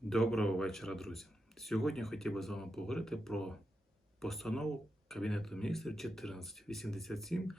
Доброго вечора, друзі. Сьогодні хотів би з вами поговорити про постанову Кабінету міністрів 1487.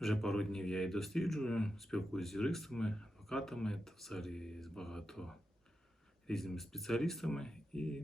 Вже пару днів я її досліджую, спілкуюся з юристами, адвокатами та взагалі з багато різними спеціалістами. І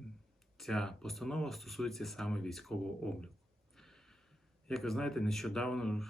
ця постанова стосується саме військового обліку. Як ви знаєте, нещодавно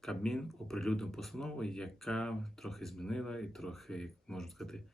Кабмін оприлюднив постанову, яка трохи змінила і трохи, можна сказати,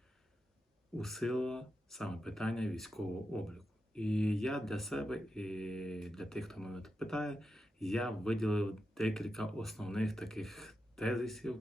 усилила саме питання військового обліку. І я для себе і для тих, хто мене питає, я виділив декілька основних таких тезисів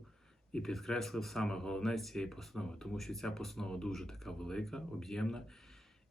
і підкреслив саме головне цієї постанови, тому що ця постанова дуже така велика, об'ємна,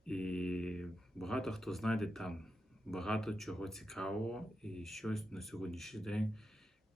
і багато хто знайде там багато чого цікавого і щось на сьогоднішній день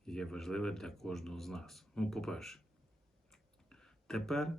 є важливе для кожного з нас. Ну, по-перше, тепер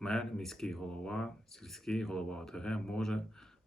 мер, міський голова, сільський голова ОТГ може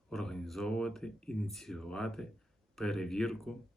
організовувати, ініціювати перевірку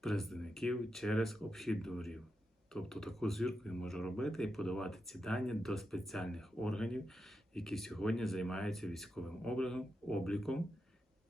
представників через обхід дворів. Тобто таку звірку він може робити і подавати ці дані до спеціальних органів, які сьогодні займаються військовим обліком, обліком,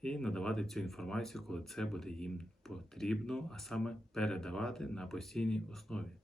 і надавати цю інформацію, коли це буде їм потрібно, а саме передавати на постійній основі.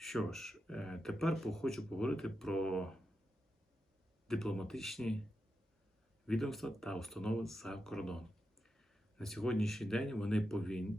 Що ж, е, тепер хочу поговорити про дипломатичні відомства та установи за кордоном. На сьогоднішній день вони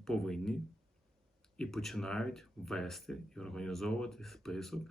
повинні і починають вести і організовувати список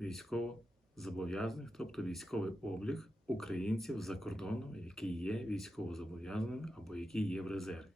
військовозобов'язаних, тобто військовий облік українців за кордоном, які є військовозобов'язаними або які є в резерві,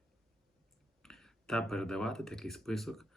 та передавати такий список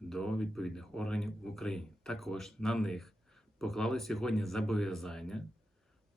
до відповідних органів в Україні. Також на них поклали сьогодні зобов'язання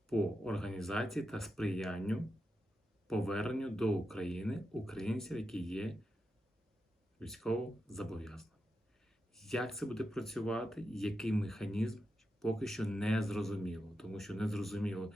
по організації та сприянню поверненню до України українців, які є військово зобов'язаними. Як це буде працювати, який механізм, поки що не зрозуміло, тому що не зрозуміло,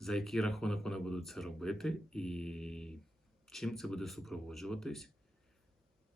за який рахунок вони будуть це робити і чим це буде супроводжуватись.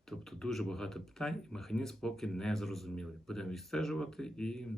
Тобто дуже багато питань і механізм поки не зрозумілий. Будемо відстежувати і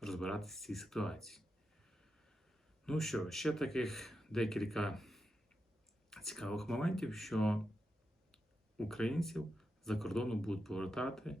розбиратися в цій ситуації. Ну що, ще таких декілька цікавих моментів, що українців за кордону будуть повертати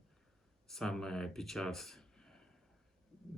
саме під час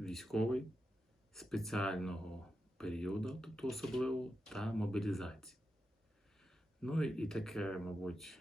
військової спеціального періоду, тобто особливо, та мобілізації. Ну і таке, мабуть,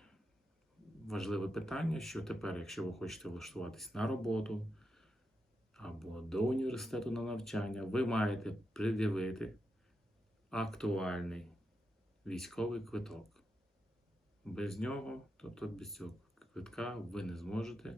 важливе питання, що тепер, якщо ви хочете влаштуватись на роботу або до університету на навчання, ви маєте пред'явити актуальний військовий квиток. Без нього, тобто без цього квитка, ви не зможете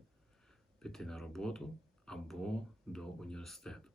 піти на роботу або до університету.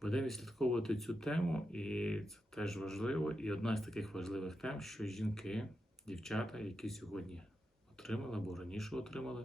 Будемо відслідковувати цю тему, і це теж важливо. І одна з таких важливих тем, що жінки, дівчата, які сьогодні отримали або раніше отримали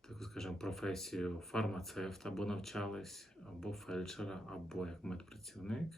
таку, скажімо, професію фармацевта або навчались, або фельдшера, або як медпрацівник,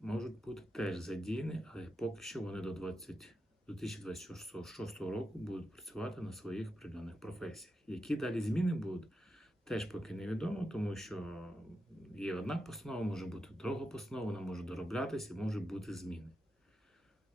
можуть бути теж задіяні, але поки що вони до 20, 2026 року будуть працювати на своїх прийомних професіях. Які далі зміни будуть, теж поки невідомо, тому що є одна постанова, може бути друга постанова, вона може дороблятися і можуть бути зміни.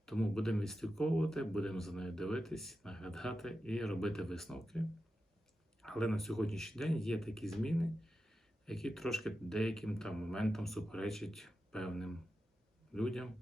Тому будемо відслідковувати, будемо за нею дивитись, наглядати і робити висновки. Але на сьогоднішній день є такі зміни, які трошки деяким там моментам суперечать певним людям.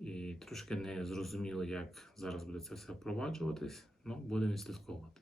І трошки не зрозуміло, як зараз буде це все впроваджуватись. Ну, будемо відслідковувати.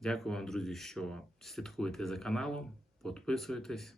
Дякую вам, друзі, що слідкуєте за каналом, підписуєтесь,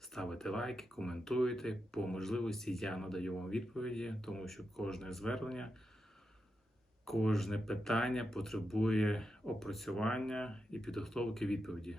ставите лайки, коментуєте. По можливості я надаю вам відповіді, тому що кожне звернення, кожне питання потребує опрацювання і підготовки відповіді,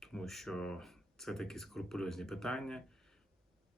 тому що це такі скрупульозні питання.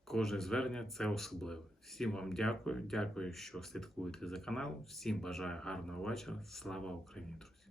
Кожне звернення це особливе. Всім вам дякую. Дякую, що слідкуєте за каналом. Всім бажаю гарного вечора. Слава Україні, друзі!